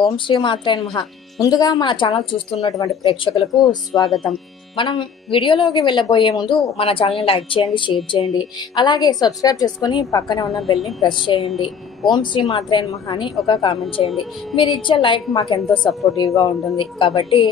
ఓం శ్రీ మాత్రే మహా ముందుగా మన ఛానల్ చూస్తున్నటువంటి ప్రేక్షకులకు స్వాగతం. మనం వీడియోలోకి వెళ్ళబోయే ముందు మన ఛానల్ని లైక్ చేయండి షేర్ చేయండి. అలాగే సబ్స్క్రైబ్ చేసుకొని పక్కనే ఉన్న బెల్ని ప్రెస్ చేయండి. ఓం శ్రీ మాత్రే మహా అని ఒక కామెంట్ చేయండి. మీరు ఇచ్చే లైక్ మాకెంతో సపోర్టివ్గా ఉంటుంది. కాబట్టి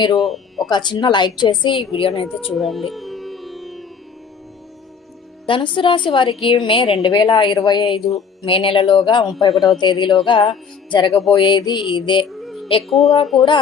మీరు ఒక చిన్న లైక్ చేసి వీడియోని అయితే చూడండి. ధనుసు రాశి వారికి మే రెండు వేల ఇరవై ఐదు మే నెలలోగా ముప్పై ఒకటవ తేదీలోగా జరగబోయేది ఇదే. ఎక్కువగా కూడా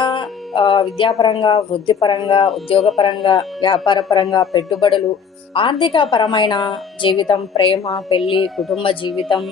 విద్యాపరంగా వృత్తిపరంగా ఉద్యోగపరంగా వ్యాపారపరంగా పెట్టుబడులు ఆర్థిక పరమైన జీవితం ప్రేమ పెళ్ళి కుటుంబ జీవితం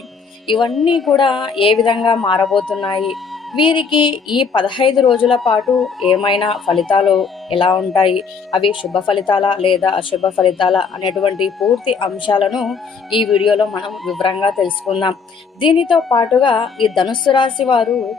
ఇవన్నీ కూడా ఏ విధంగా మారబోతున్నాయి? వీరికి ఈ పదహైదు రోజుల పాటు ఏమైనా ఫలితాలు ఎలా ఉంటాయి? అవి శుభ ఫలితాలా లేదా అశుభ ఫలితాలా అనేటువంటి పూర్తి అంశాలను ఈ వీడియోలో మనం వివరంగా తెలుసుకుందాం. దీనితో పాటుగా ఈ ధనుస్సు రాశి వారు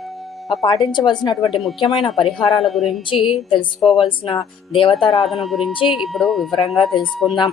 పాటించవలసినటువంటి ముఖ్యమైన పరిహారాల గురించి తెలుసుకోవాల్సిన దేవతారాధన గురించి ఇప్పుడు వివరంగా తెలుసుకుందాం.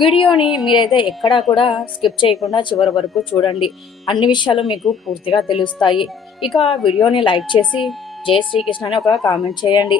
వీడియోని మీరైతే ఎక్కడా కూడా స్కిప్ చేయకుండా చివరి వరకు చూడండి. అన్ని విషయాలు మీకు పూర్తిగా తెలుస్తాయి. ఇక వీడియోని లైక్ చేసి జై శ్రీకృష్ణ అని ఒక కామెంట్ చేయండి.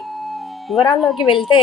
వివరాల్లోకి వెళ్తే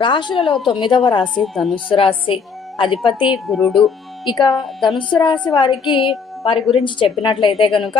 రాశులలో తొమ్మిదవ రాశి ధనుస్సు రాశి. అధిపతి గురుడు. ఇక ధనుస్సు రాశి వారికి వారి గురించి చెప్పినట్లయితే కనుక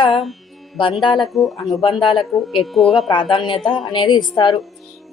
బంధాలకు అనుబంధాలకు ఎక్కువగా ప్రాధాన్యత అనేది ఇస్తారు.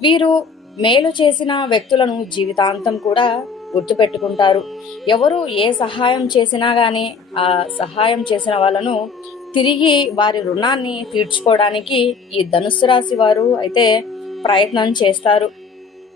వీరు మేలు చేసిన వ్యక్తులను జీవితాంతం కూడా గుర్తుపెట్టుకుంటారు. ఎవరు ఏ సహాయం చేసినా కానీ ఆ సహాయం చేసిన వాళ్ళను తిరిగి వారి రుణాన్ని తీర్చుకోవడానికి ఈ ధనుస్సు రాశి వారు అయితే ప్రయత్నం చేస్తారు.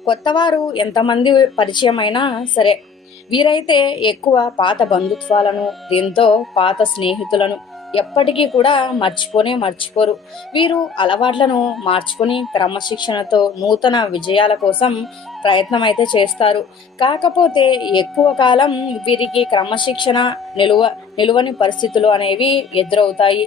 కొత్తవారు ఎంతమంది పరిచయం అయినా సరే వీరైతే ఎక్కువ పాత బంధుత్వాలను దీంతో పాత స్నేహితులను ఎప్పటికీ కూడా మర్చిపోనే మర్చిపోరు. వీరు అలవాట్లను మార్చుకుని క్రమశిక్షణతో నూతన విజయాల కోసం ప్రయత్నం అయితే చేస్తారు. కాకపోతే ఎక్కువ కాలం వీరికి క్రమశిక్షణ నిలువ నిలువని పరిస్థితులు అనేవి ఎదురవుతాయి.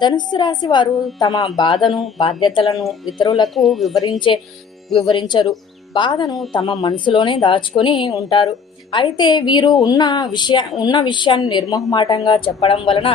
ధనుస్సు రాశి వారు తమ బాధను బాధ్యతలను ఇతరులకు వివరించే వివరించరు. బాధను తమ మనసులోనే దాచుకొని ఉంటారు. అయితే వీరు ఉన్న విషయ ఉన్న విషయాన్ని నిర్మోహమాటంగా చెప్పడం వలన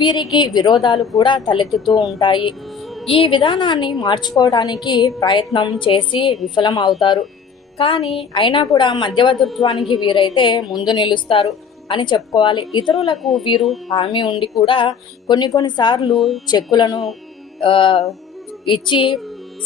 వీరికి విరోధాలు కూడా తలెత్తుతూ ఉంటాయి. ఈ విధానాన్ని మార్చుకోవడానికి ప్రయత్నం చేసి విఫలం అవుతారు కానీ అయినా కూడా మధ్యవర్తిత్వానికి వీరైతే ముందు నిలుస్తారు అని చెప్పుకోవాలి. ఇతరులకు వీరు హామీ ఉండి కూడా కొన్ని కొన్నిసార్లు చెక్కులను ఇచ్చి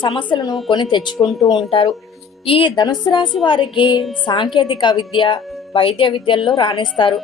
సమస్యలను కొని తెచ్చుకుంటూ ఉంటారు. ఈ ధనుసు రాశి వారికి సాంకేతిక విద్య వైద్య విద్యల్లో రాణిస్తారు.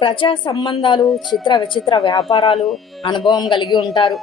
ప్రజా సంబంధాలు చిత్ర విచిత్ర వ్యాపారాలు అనుభవం కలిగి ఉంటారు.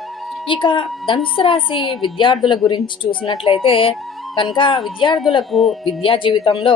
ఇక ధనుసు రాశి విద్యార్థుల గురించి చూసినట్లయితే కనుక విద్యార్థులకు విద్యా జీవితంలో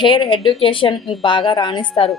హెయిర్ ఎడ్యుకేషన్ బాగా రాణిస్తారు.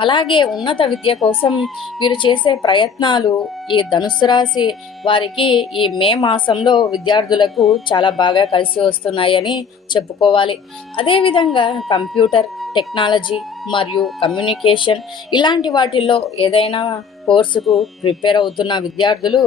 అలాగే ఉన్నత విద్య కోసం వీరు చేసే ప్రయత్నాలు ఈ ధనుసు రాశి వారికి ఈ మే మాసంలో విద్యార్థులకు చాలా బాగా కలిసి వస్తున్నాయని చెప్పుకోవాలి. అదేవిధంగా కంప్యూటర్ టెక్నాలజీ మరియు కమ్యూనికేషన్ ఇలాంటి వాటిల్లో ఏదైనా కోర్సుకు ప్రిపేర్ అవుతున్న విద్యార్థులు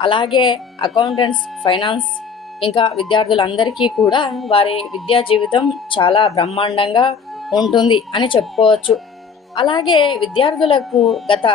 అలాగే అకౌంటెంట్స్ ఫైనాన్స్ ఇంకా విద్యార్థులందరికీ కూడా వారి విద్యా జీవితం చాలా బ్రహ్మాండంగా ఉంటుంది అని చెప్పుకోవచ్చు. అలాగే విద్యార్థులకు గత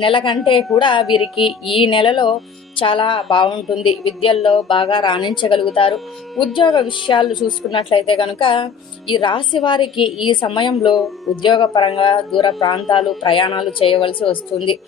నెల కంటే కూడా వీరికి ఈ నెలలో చాలా బాగుంటుంది. విద్యల్లో బాగా రాణించగలుగుతారు. ఉద్యోగ విషయాలు చూసుకున్నట్లయితే కనుక ఈ రాశి వారికి ఈ సమయంలో ఉద్యోగపరంగా దూర ప్రాంతాలు ప్రయాణాలు చేయవలసి వస్తుంది.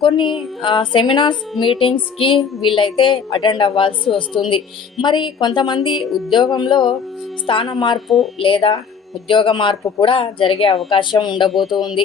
కొన్ని సెమినార్స్ మీటింగ్స్కి వీళ్ళైతే అటెండ్ అవ్వాల్సి వస్తుంది. మరి కొంతమంది ఉద్యోగంలో స్థాన మార్పు లేదా ఉద్యోగ మార్పు కూడా జరిగే అవకాశం ఉండబోతూ ఉంది.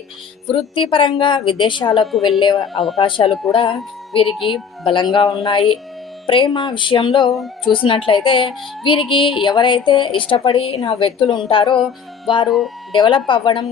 వృత్తిపరంగా విదేశాలకు వెళ్ళే అవకాశాలు కూడా వీరికి బలంగా ఉన్నాయి. ప్రేమ విషయంలో చూసినట్లయితే వీరికి ఎవరైతే ఇష్టపడిన వ్యక్తులు ఉంటారో వారు డెవలప్ అవ్వడం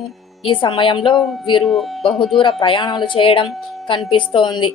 ఈ సమయంలో వీరు బహుదూర ప్రయాణాలు చేయడం కనిపిస్తోంది.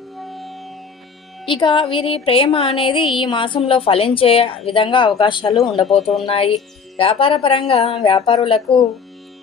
ఇక వీరి ప్రేమ అనేది ఈ మాసంలో ఫలించే విధంగా అవకాశాలు ఉండబోతున్నాయి. వ్యాపారపరంగా వ్యాపారులకు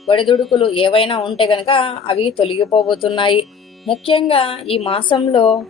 ఒడిదుడుకులు ఏవైనా ఉంటే గనక అవి తొలగిపోబోతున్నాయి. ముఖ్యంగా ఈ మాసంలో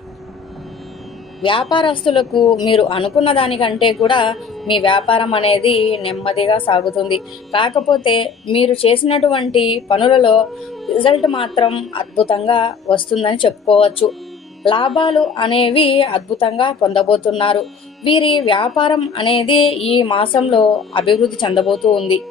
వ్యాపారస్తులకు మీరు అనుకున్న దానికంటే కూడా మీ వ్యాపారం అనేది నెమ్మదిగా సాగుతుంది. కాకపోతే మీరు చేసినటువంటి పనులలో రిజల్ట్ మాత్రం అద్భుతంగా వస్తుందని చెప్పుకోవచ్చు. లాభాలు అనేవి అద్భుతంగా పొందబోతున్నారు. వీరి వ్యాపారం అనేది ఈ మాసంలో అభివృద్ధి చెందబోతూ ఉంది.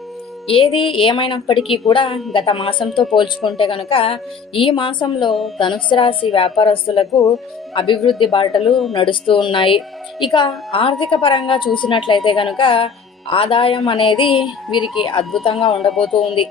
ఏది ఏమైనప్పటికీ కూడా గత మాసంతో పోల్చుకుంటే గనుక ఈ మాసంలో ధనుసు రాశి వ్యాపారస్తులకు అభివృద్ధి బాటలు నడుస్తూ ఉన్నాయి. ఇక ఆర్థిక పరంగా చూసినట్లయితే గనుక ఆదాయం అనేది వీరికి అద్భుతంగా ఉండబోతూ ఉంది.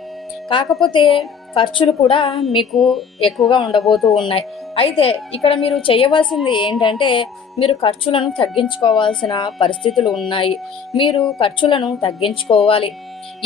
కాకపోతే ఖర్చులు కూడా మీకు ఎక్కువగా ఉండబోతూ ఉన్నాయి. అయితే ఇక్కడ మీరు చేయవలసింది ఏంటంటే మీరు ఖర్చులను తగ్గించుకోవాల్సిన పరిస్థితులు ఉన్నాయి. మీరు ఖర్చులను తగ్గించుకోవాలి.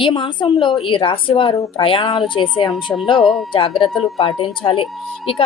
ఈ మాసంలో ఈ రాశివారు ప్రయాణాలు చేసే అంశంలో జాగ్రత్తలు పాటించాలి. ఇక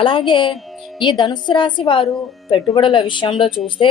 అలాగే ఈ ధనుస్సు రాశి వారు పెట్టుబడుల విషయంలో చూస్తే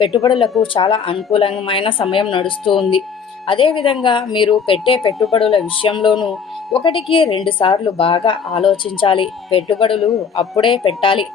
పెట్టుబడులకు చాలా అనుకూలమైన సమయం నడుస్తూ ఉంది. అదేవిధంగా మీరు పెట్టే పెట్టుబడుల విషయంలోనూ ఒకటికి రెండు సార్లు బాగా ఆలోచించాలి. పెట్టుబడులు అప్పుడే పెట్టాలి.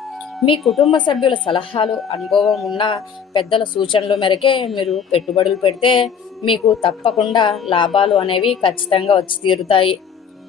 మీ కుటుంబ సభ్యుల సలహాలు అనుభవం ఉన్న పెద్దల సూచనలు మేరకే మీరు పెట్టుబడులు పెడితే మీకు తప్పకుండా లాభాలు అనేవి ఖచ్చితంగా వచ్చి తీరుతాయి.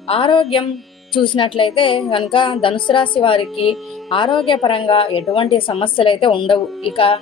ఆరోగ్యం చూసినట్లయితే కనుక ధనుసు రాశి వారికి ఆరోగ్యపరంగా ఎటువంటి సమస్యలు అయితే ఉండవు. ఇక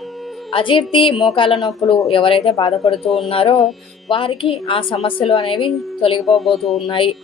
అజీర్తి మోకాల నొప్పులు ఎవరైతే బాధపడుతూ ఉన్నారో వారికి ఆ సమస్యలు అనేవి తొలగిపోబోతూ ఉన్నాయి.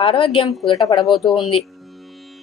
ఆరోగ్యం కుదుట పడబోతూ ఉంది.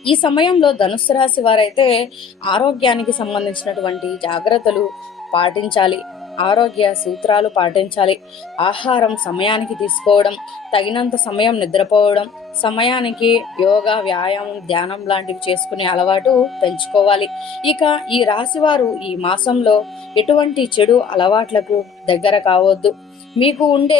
ఈ సమయంలో ధనుస్సు రాశి వారైతే ఆరోగ్యానికి సంబంధించినటువంటి జాగ్రత్తలు పాటించాలి. ఆరోగ్య సూత్రాలు పాటించాలి. ఆహారం సమయానికి తీసుకోవడం తగినంత సమయం నిద్రపోవడం సమయానికి యోగా వ్యాయామం ధ్యానం లాంటివి చేసుకునే అలవాటు పెంచుకోవాలి. ఇక ఈ రాశివారు ఈ మాసంలో ఎటువంటి చెడు అలవాట్లకు దగ్గర కావద్దు. మీకు ఉండే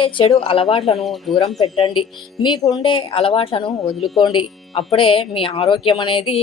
చెడు అలవాట్లను దూరం పెట్టండి. మీకు ఉండే అలవాట్లను వదులుకోండి. అప్పుడే మీ ఆరోగ్యం అనేది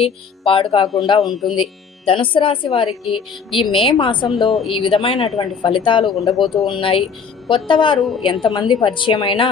పాడు కాకుండా ఉంటుంది. ధనుసు రాశి వారికి ఈ మే మాసంలో ఈ విధమైనటువంటి ఫలితాలు ఉండబోతూ ఉన్నాయి. కొత్తవారు ఎంతమంది పరిచయమైనా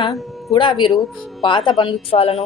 కూడా వీరు పాత బంధుత్వాలను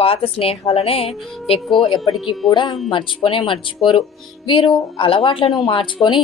పాత స్నేహాలనే ఎక్కువ ఎప్పటికీ కూడా మర్చిపోనే మర్చిపోరు. వీరు అలవాట్లను మార్చుకొని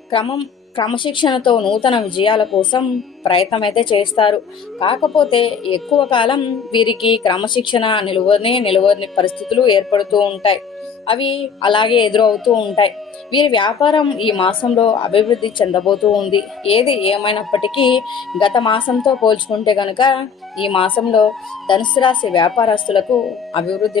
క్రమం క్రమశిక్షణతో నూతన విజయాల కోసం ప్రయత్నం అయితే చేస్తారు. కాకపోతే ఎక్కువ కాలం వీరికి క్రమశిక్షణ నిలువనే నిలువని పరిస్థితులు ఏర్పడుతూ ఉంటాయి. అవి అలాగే ఎదురవుతూ ఉంటాయి. వీరి వ్యాపారం ఈ మాసంలో అభివృద్ధి చెందబోతూ ఉంది. ఏది ఏమైనప్పటికీ గత మాసంతో పోల్చుకుంటే గనుక ఈ మాసంలో ధనుసు రాశి వ్యాపారస్తులకు అభివృద్ధి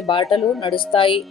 బాటలు నడుస్తాయి.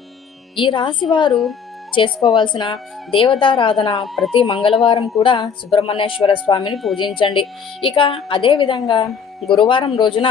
ఈ రాశి వారు చేసుకోవాల్సిన దేవతారాధన ప్రతి మంగళవారం కూడా సుబ్రహ్మణ్యేశ్వర స్వామిని పూజించండి. ఇక అదే విధంగా గురువారం రోజున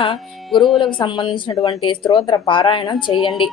గురువులకు సంబంధించినటువంటి స్తోత్ర పారాయణం చేయండి.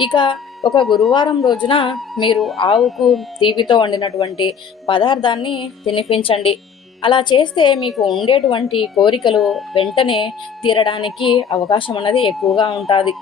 ఇక ఒక గురువారం రోజున మీరు ఆవుకు తీపితో వండినటువంటి పదార్థాన్ని తినిపించండి. అలా చేస్తే మీకు ఉండేటువంటి కోరికలు వెంటనే తీరడానికి అవకాశం అన్నది ఎక్కువగా ఉంటుంది.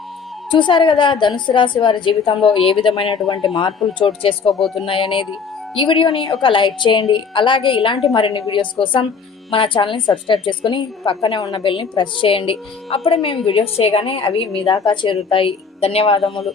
చూసారు కదా ధనుసు రాశి వారి జీవితంలో ఏ విధమైనటువంటి మార్పులు చోటు చేసుకోబోతున్నాయి అనేది. ఈ వీడియోని ఒక లైక్ చేయండి. అలాగే ఇలాంటి మరిన్ని వీడియోస్ కోసం మన ఛానల్ని సబ్స్క్రైబ్ చేసుకుని పక్కనే ఉన్న బెల్ని ప్రెస్ చేయండి. అప్పుడే మేము వీడియోస్ చేయగానే అవి మీ దాకా చేరుతాయి. ధన్యవాదములు.